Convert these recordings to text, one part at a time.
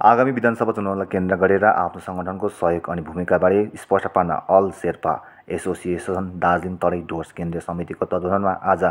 आगामी विधानसभा चुनावलाई केन्द्र गरेर आफ्नो सङ्गठनको सहयोग अनि भूमिकाबारे स्पष्ट पार्न अल शेर्पा एसोसिएसन दार्जिलिङ तराई डुवर्स केन्द्रीय समितिको तत्त्वावधानमा आज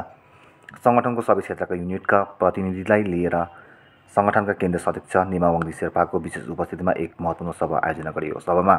सङ्गठनको सबै क्षेत्रका युनिटका प्रतिनिधिलाई लिएर सङ्गठनका केन्द्रीय सदस्य निमा वाङदी शेर्पाको विशेष उपस्थितिमा एक महत्त्वपूर्ण सभा आयोजना गरियो। सभामा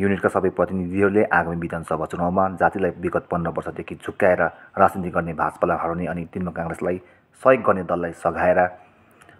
युनिटका सबै प्रतिनिधिहरूले आगामी विधानसभा चुनावमा जातिलाई विगत पन्ध्र वर्षदेखि झुक्काएर राजनीति गर्ने भाजपालाई हराउने अनि तृणमूल काङ्ग्रेसलाई सहयोग गर्ने दललाई सघाएर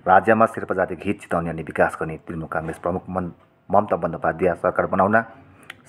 राज्यमा शेर्पा जातिको हित चिताउने अनि विकास गर्ने तृणमूल काङ्ग्रेस प्रमुख मन ममता बन्द सरकार बनाउन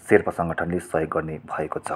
शेर्पा सङ्गठनले सहयोग गर्ने भएको छ।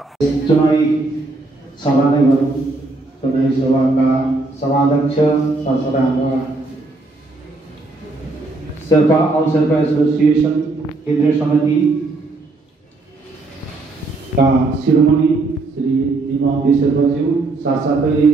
समितिका शिरोमणि श्री निमाउदी शेर्पाज्यू साथसाथै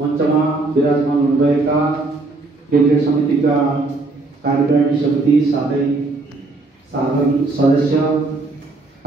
मञ्चमा विराजमान हुनुभएका केन्द्रीय समितिका कार्यकारिणी समिति साथै साधारण सदस्य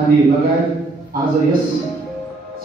अनि लगायत आज यस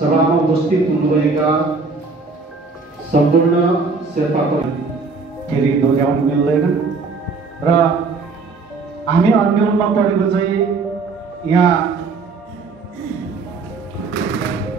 सभामा उपस्थित हुनुभएका सम्पूर्ण शेर्पाको फेरि दोहोऱ्याउनु मिल्दैन। र हामी अन्यलमा परेको चाहिँ यहाँ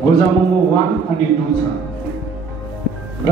गोजामोमो वान अनि टू छ। र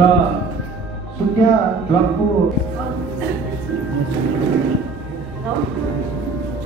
सुकिया ब्लकको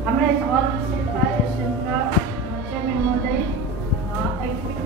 हाम्रा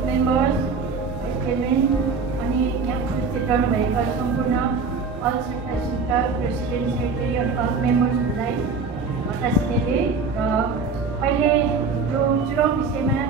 मेम्बर्स अनि यहाँ सम्पूर्ण अल शेर्पा एसोसिएसनका प्रेसिडेन्ट सेक्रेटरी अनि अल मेम्बर्सहरूलाई टाँसिनेले र अहिले यो चुनाव विषयमा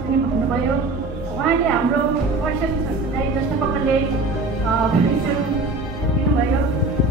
पनि भन्नुभयो उहाँले हाम्रो पर्सेप्सहरूलाई जस्तो प्रकारले भिजन दिनुभयो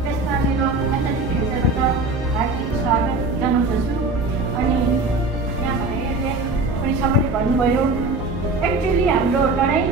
त्यसमा मेरो एथलेटिक हृदयबाट हार्दिक स्वागत जनाउँदछु अनि यहाँ भाइहरूले पनि सबैले भन्नुभयो एक्चुली हाम्रो लडाइँ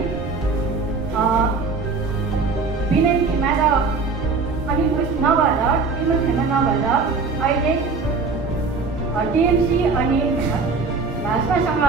विनन्तीमा र अनि उस नभएर इमोसनमा नभएर अहिले टिएमसी अनि भाजपासँग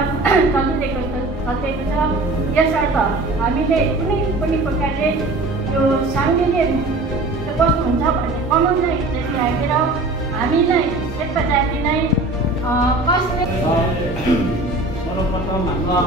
चलिरहेको चलिरहेको छ यसर्थ हामीले कुनै पनि प्रकारले यो साङ्गेले कस्तो हुन्छ भन्ने कमाउँदै त्यसले राखेर हामीलाई शेर्पा जाति नै कसले सर्वप्रथम हाम्रो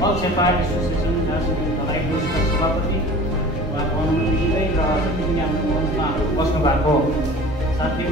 अल शेर्पा एसोसिएसन दार्जिलिङ सभापति उहाँको अनुमति र हाम्रो मञ्चमा बस्नु भएको साथी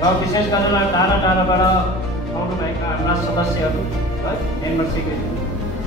र विशेष गरेर टाढा टाढाबाट आउनुभएका हाम्रा सदस्यहरू है मेम्बरसिप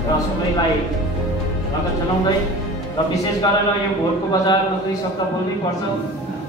र सबैलाई स्वागत जनाउँदै र विशेष गरेर यो भोटको बजारमा दुई शब्द बोल्नै पर्छ।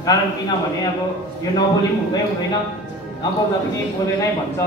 कारण किनभने अब यो नबोली पनि हुँदै हुँदैन। नबोल्दा पनि बोले नै भन्छ।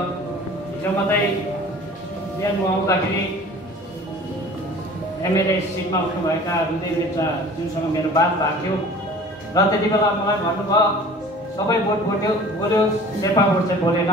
हिजो मात्रै बिहान आउँदाखेरि एमएलए सिटमा उठ्नुभएका हृदय लेप्चा जुनसँग मेरो बात भएको थियो। र त्यति बेला मलाई भन्नुभयो सबै भोट बोल्यो बोल्यो शेर्पा भोट चाहिँ बोलेन।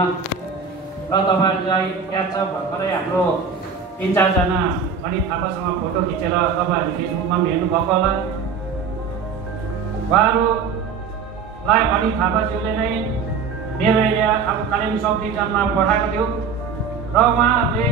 र तपाईँहरूलाई याद छ भर्खरै हाम्रो तिन चारजना अनि थापासँग फोटो खिचेर तपाईँहरू फेसबुकमा पनि हेर्नुभएको होला। उहाँहरूलाई अनि थापाज्यूले नै मेरो एरिया अब कालिम्पोङ सब डिभिजनमा पठाएको थियो र उहाँहरूले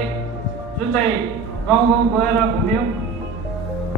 जुन चाहिँ गाउँ गाउँ गएर घुम्यो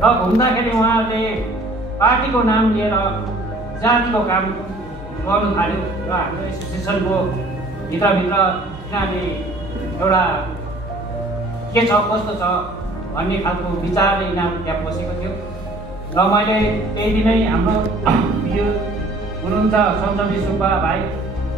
र घुम्दाखेरि उहाँहरूले पार्टीको नाम लिएर जातिको काम गर्नु थाल्यो र हाम्रो एसोसिएसनको भित्रभित्र तिनीहरूले एउटा के छ कस्तो छ भन्ने खालको विचारले यिनीहरू त्यहाँ बसेको थियो। र मैले त्यही दिनै हाम्रो यो हुनुहुन्छ सञ्चबी सुब्बा भाइ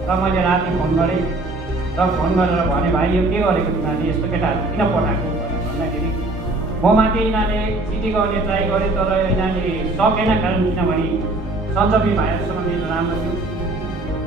र मैले राति फोन गरेँ र फोन गरेर भने भाइ यो के गरेको तिमीहरूले? यस्तो केटाहरू किन पठाएको? भन्दाखेरि म माथि यिनीहरूले चिठी गर्ने ट्राई गरेँ तर यिनीहरूले सकेन कारण किनभने सञ्चबी भाइहरूसँग मेरो राम्रो थियो।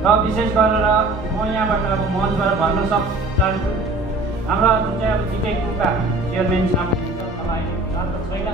र विशेष गरेर म यहाँबाट अब मञ्चबाट भन्न सक् चाहन्छु हाम्रा जुन चाहिँ अब जिटे टुका चेयरम्यान साहब छैन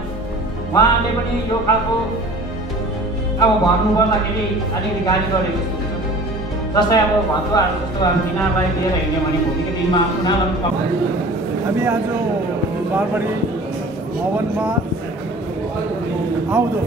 उहाँहरूले पनि यो खालको अब भन्नु पर्दाखेरि अलिकति गाली गरेको जस्तो हुन्छ जस्तै अब भतुवाहरू जस्तो अब तिनीहरूलाई लिएर हिँड्यो भने भोलिको दिनमा उनीहरूलाई हामी आज बारबडी भवनमा आउँदो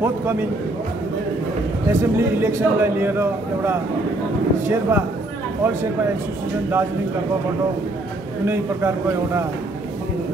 फोर्थ कमिङ एसेम्ब्ली इलेक्सनलाई लिएर एउटा शेर्पा अल शेर्पा एसोसिएसन दार्जिलिङ तर्फबाट कुनै प्रकारको एउटा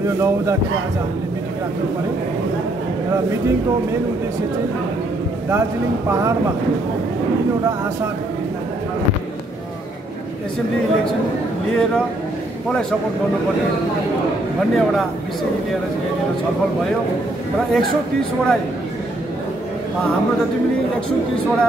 यो नहुँदाखेरि आज हामीले राख्नु पऱ्यो। र मिटिङको मेन उद्देश्य चाहिँ दार्जिलिङ पाहाडमा तिनवटा आशा एसेम्ब्ली इलेक्सन लिएर कसलाई सपोर्ट गर्नुपर्ने भन्ने एउटा विषय लिएर चाहिँ यहाँनिर छलफल भयो। र एक सौ तिसवटा हाम्रो जति पनि एक सौ तिसवटा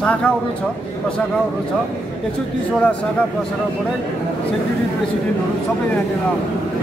शाखाहरू छ प्रशाखाहरू छ एक सौ तिसवटा शाखा प्रशाखाबाटै सेक्रेटरी प्रेसिडेन्टहरू सबै यहाँनिर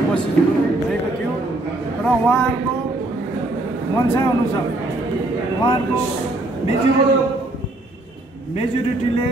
उपस्थित भएको थियो र उहाँहरूको मनसाअनुसार उहाँहरूको मेजोरिटी मेजोरिटीले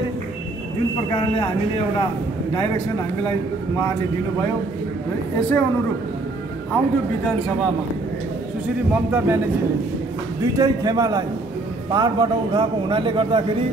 जुन प्रकारले हामीले एउटा डाइरेक्सन हामीलाई उहाँले दिनुभयो र यसै अनुरूप आउँदो विधानसभामा सुश्री ममता ब्यानर्जीले दुइटै खेमालाई पाहाडबाट उठाएको हुनाले गर्दाखेरि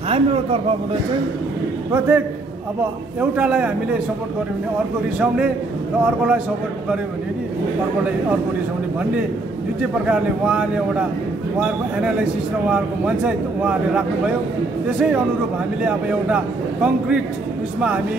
हाम्रो तर्फबाट चाहिँ प्रत्येक अब एउटालाई हामीले सपोर्ट गऱ्यौँ भने अर्को रिसाउने र अर्कोलाई सपोर्ट गऱ्यो भने नि अर्कोलाई अर्को रिसाउने भन्ने जुन चाहिँ प्रकारले उहाँले एउटा उहाँहरूको एनालाइसिस र उहाँहरूको मञ्चाइ उहाँहरूले राख्नुभयो। त्यसै अनुरूप हामीले अब एउटा कङ्क्रिट उसमा हामी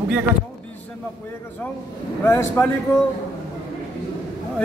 पुगेका छौँ डिसिसनमा पुगेका छौँ र यसपालिको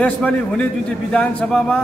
यसपालि हुने जुन चाहिँ विधानसभामा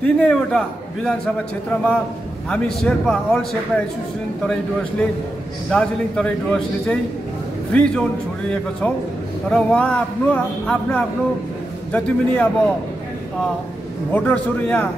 तिनैवटा विधानसभा क्षेत्रमा हामी शेर्पा अल शेर्पा एसोसिएसन तराई डुवर्सले दार्जिलिङ तराई डुवर्सले चाहिँ फ्री जोन छोडिएको छौँ र उहाँ आफ्नो आफ्नो आफ्नो जति पनि अब भोटर्सहरू यहाँ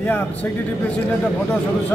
यहाँ सेक्रेटरी प्रेसिडेन्ट र भोटर्सहरू छ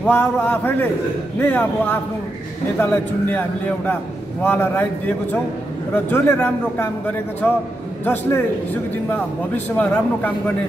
उहाँहरू आफैले नै अब आफ्नो नेतालाई चुन्ने हामीले एउटा उहाँलाई राइट दिएको छौँ र जसले राम्रो काम गरेको छ जसले हिजोको दिनमा भविष्यमा राम्रो काम गर्ने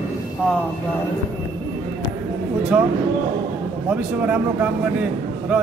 ऊ छ भविष्यमा राम्रो काम गर्ने र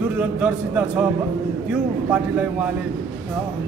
दूरदर्शिता छ त्यो पार्टीलाई उहाँले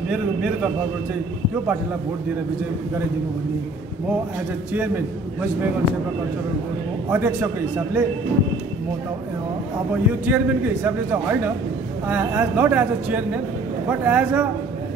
मेरो मेरो तर्फबाट चाहिँ त्यो पार्टीलाई भोट दिएर विजय गराइदिनु भन्ने म as a chairman West Bengal सेवा कल्चरल बोर्डको अध्यक्षको हिसाबले म त अब यो चेयरम्यानको हिसाबले चाहिँ होइन as not as a chairman but as a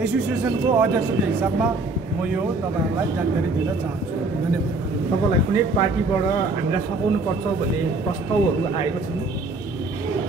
एसोसिएसनको अध्यक्षको हिसाबमा म यो तपाईँहरूलाई जानकारी दिन चाहन्छु। धन्यवाद। तपाईँलाई कुनै पार्टीबाट हामीलाई सघाउनुपर्छ भन्ने प्रस्तावहरू आएको छैन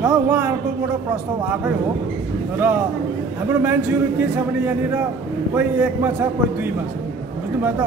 र उहाँहरूकोबाट प्रस्ताव आएकै हो। र हाम्रो मान्छेहरू के छ भने यहाँनिर कोही एकमा छ कोही दुईमा छ। बुझ्नुभयो त?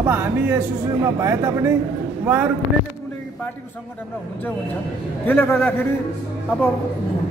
अब हामी एसोसिएसनमा भए तापनि उहाँहरू कुनै न कुनै पार्टीको सङ्गठनमा हुन्छ हुन्छ। त्यसले गर्दाखेरि अब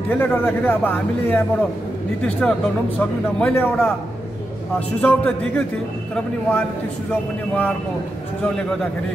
त्यसले गर्दाखेरि अब हामीले यहाँबाट निर्दिष्ट गर्नु पनि सकिनँ मैले एउटा सुझाव त दिएकै थिएँ तर पनि उहाँले त्यो सुझाव पनि उहाँहरूको सुझावले गर्दाखेरि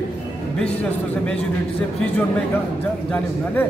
बेसी जस्तो चाहिँ मेजोरिटी चाहिँ फ्री जोनमै जाने हुनाले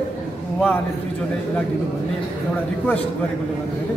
उहाँहरूले फ्री जोनै राखिदिनु भन्ने एउटा रिक्वेस्ट गरेकोले गर्दाखेरि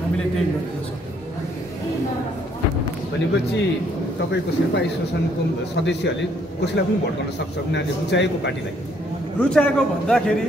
हामीले त्यही गरेको छौँ भनेपछि तपाईँको शेर्पा एसोसिएसनको सदस्यहरूले कसैलाई पनि भोट गर्न सक्छ? उनीहरूले रुचाएको पार्टीलाई? रुचाएको भन्दाखेरि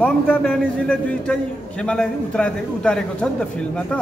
ममता ब्यानर्जीले दुइटै खेमालाई उतारे उतारेको छ नि त फिल्डमा त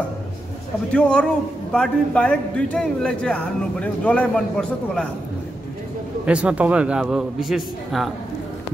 अब त्यो अरू पार्टी बाहेक दुइटैलाई चाहिँ हाल्नु पऱ्यो जसलाई मनपर्छ त्यसलाई हाल्नु पऱ्यो यसमा तपाईँहरूको अब विशेष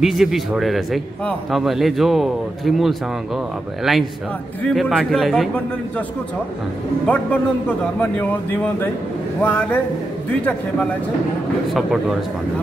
बिजेपी छोडेर चाहिँ। तपाईँहरूले जो तृणमूलसँगको अब एलायन्स छ त्यो पार्टीलाई गठबन्धन जसको छ। गठबन्धनको धर्म निभा निभाउँदै उहाँले दुईवटा खेमालाई चाहिँ सपोर्ट गरोस् भन्नु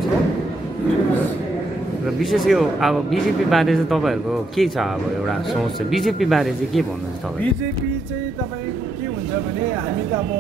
र विशेष यो अब बिजेपी बारे चाहिँ तपाईँहरूको के छ अब एउटा सोच छ बिजेपी बारे चाहिँ के भन्नुहुन्छ तपाईँ? बिजेपी चाहिँ तपाईँको के हुन्छ भने हामी त अब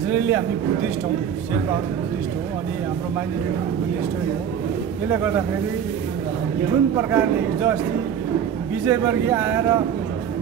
जेनरली हामी बुद्धिस्ट हौँ शेर्पाहरू बुद्धिस्ट हौँ अनि हाम्रो माइनोरिटी बुद्धिस्टै हो। त्यसले गर्दाखेरि जुन प्रकारले हिजो अस्ति विजयवर्गीय आएर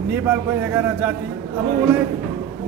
नेपालको एघार जाति अब उसलाई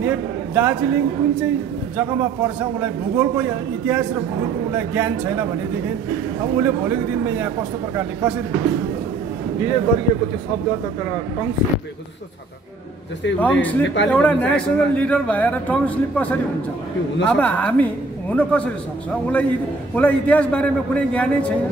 ने दार्जिलिङ कुन चाहिँ जग्गामा पर्छ उसलाई भूगोलको इतिहास र भूगोलको उसलाई ज्ञान छैन भनेदेखि अब उसले भोलिको दिनमा यहाँ कस्तो प्रकारले कसरी विजयवर्गीयको त्यो शब्द त तर टङ स्लिप भएको जस्तो छ त। जस्तै उसले टङ स्लिप नेपाली एउटा नेसनल लिडर भएर टङ स्लिप कसरी हुन्छ? अब। हामी हुन कसरी सक्छ? उसलाई उसलाई इतिहास बारेमा कुनै ज्ञानै छैन।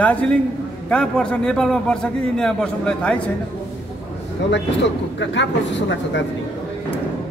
दार्जिलिङ कहाँ पर्छ नेपालमा पर्छ कि इन्डियामा पर्छ उसलाई थाहै छैन। कस्तो कहाँ पर्छ जस्तो लाग्छ दार्जिलिङ?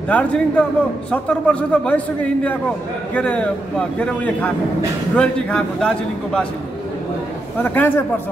दार्जिलिङ त अब सत्तर वर्ष त भइसक्यो इन्डियाको के अरे के अरे उयो खाएको रोयल्टी खाएको दार्जिलिङको बासीले अन्त कहाँ चाहिँ पर्छ?